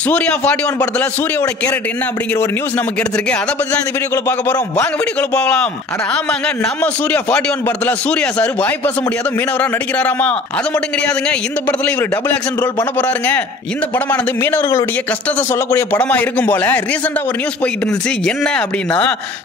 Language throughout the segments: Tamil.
சூர்யா ஃபார்ட்டி ஒன் படத்துல சூர்யாவோட கேரட் என்ன அப்படிங்கிற ஒரு நியூஸ் நமக்கு எடுத்திருக்கு அதை பத்தி தான் இந்த வீடியோக்குள்ள பார்க்க போறோம். வாங்க வீடியோக்குள்ள போகலாம். அட ஆமாங்க நம்ம சூர்யா ஃபார்ட்டி ஒன் படத்துல சூர்யா சார் வாய் பேச முடியாத மீனவரா நடிக்கிறாராமா? அது மட்டும் கிடையாதுங்க. இந்த படத்துல இவர் டபுள் ஆக்ஷன் ரோல் பண்ண போறாருங்க. இந்த படமானது மீனவர்களுடைய கஷ்டத்தை சொல்லக்கூடிய படமா இருக்கும் போல ரீசெண்டா ஒரு நியூஸ் போய்கிட்டு இருந்துச்சு. என்ன அப்படின்னா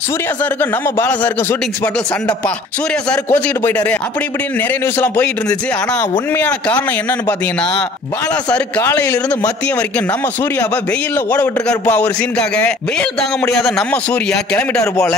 சூர்யா சாருக்கும் நம்ம பாலா சாருக்கும் ஷூட்டிங் ஸ்பாட்ல சண்டைப்பா. சூர்யா சார் கோச்சிக்கிட்டு போயிட்டாரு. அப்படி இப்படின்னு நிறைய நியூஸ் எல்லாம் போயிட்டு இருந்துச்சு. ஆனா உண்மையான காரணம் என்னன்னு பாத்தீங்கன்னா பாலா சார் காலையிலிருந்து மத்தியம் மதியம் வரைக்கும் நம்ம சூர்யாவை வெயில்ல ஓட விட்டுருக்காருப்பா ஒரு சீனுக்காக. வெயில் தாங்க முடியாத நம்ம சூர்யா கிளம்பிட்டாரு போல.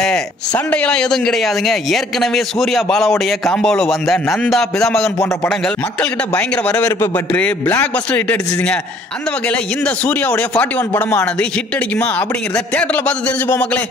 சண்டையெல்லாம் எதுவும் கிடையாதுங்க. ஏற்கனவே சூர்யா பாலாவுடைய காம்போல வந்த நந்தா பிதாமகன் போன்ற படங்கள் மக்கள் கிட்ட பயங்கர வரவேற்பு பெற்று பிளாக் பஸ்டர் ஹிட் அடிச்சுங்க அந்த வகையில இந்த சூர்யாவுடைய ஃபார்ட்டி ஒன் படமானது ஹிட் அடிக்குமா அப்படிங்கிறத தேட்டர்ல பார்த்து தெரிஞ்சுப்போம் மக்களே.